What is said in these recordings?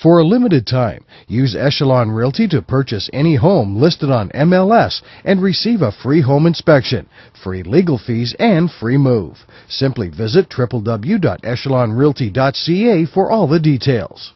For a limited time, use Echelon Realty to purchase any home listed on MLS and receive a free home inspection, free legal fees, and free move. Simply visit www.echelonrealty.ca for all the details.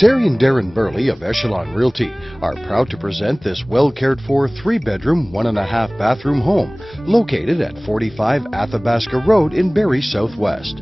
Terry and Darren Burley of Echelon Realty are proud to present this well cared for three bedroom, one and a half bathroom home located at 45 Athabaska Road in Barrie Southwest.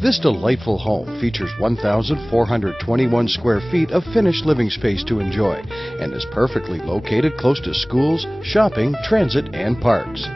This delightful home features 1,421 square feet of finished living space to enjoy and is perfectly located close to schools, shopping, transit, and parks.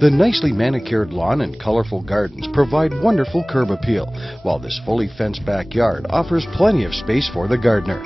The nicely manicured lawn and colorful gardens provide wonderful curb appeal, while this fully fenced backyard offers plenty of space for the gardener.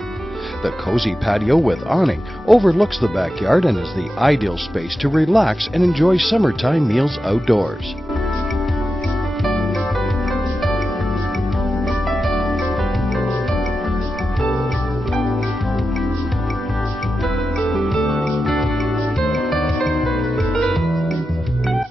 The cozy patio with awning overlooks the backyard and is the ideal space to relax and enjoy summertime meals outdoors.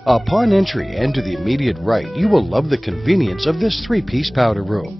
Upon entry and to the immediate right, you will love the convenience of this three-piece powder room.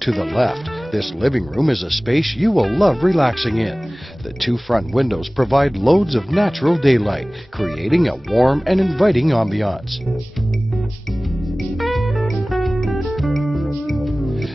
To the left, this living room is a space you will love relaxing in. The two front windows provide loads of natural daylight, creating a warm and inviting ambiance.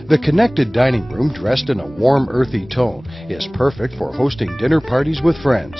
The connected dining room, dressed in a warm earthy tone, is perfect for hosting dinner parties with friends.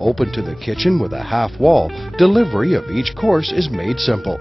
Open to the kitchen with a half wall, delivery of each course is made simple.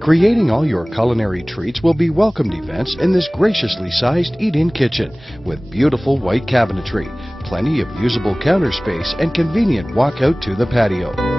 Creating all your culinary treats will be welcomed events in this graciously sized eat-in kitchen with beautiful white cabinetry, plenty of usable counter space, and convenient walkout to the patio.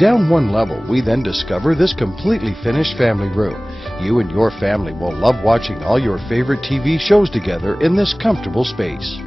Down one level, we then discover this completely finished family room. You and your family will love watching all your favorite TV shows together in this comfortable space.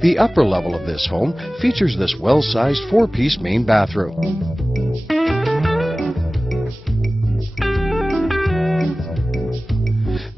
The upper level of this home features this well-sized four-piece main bathroom.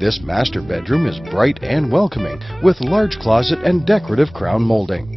This master bedroom is bright and welcoming with large closet and decorative crown molding.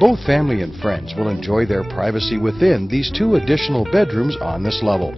Both family and friends will enjoy their privacy within these two additional bedrooms on this level.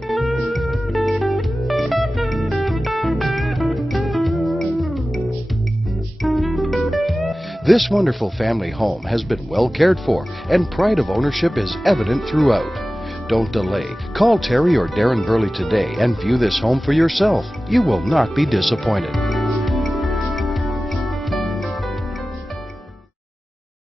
This wonderful family home has been well cared for and pride of ownership is evident throughout. Don't delay. Call Terry or Darren Burley today and view this home for yourself. You will not be disappointed.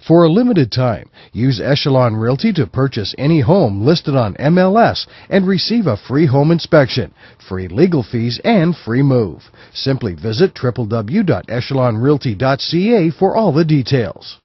For a limited time, use Echelon Realty to purchase any home listed on MLS and receive a free home inspection, free legal fees, and free move. Simply visit www.echelonrealty.ca for all the details.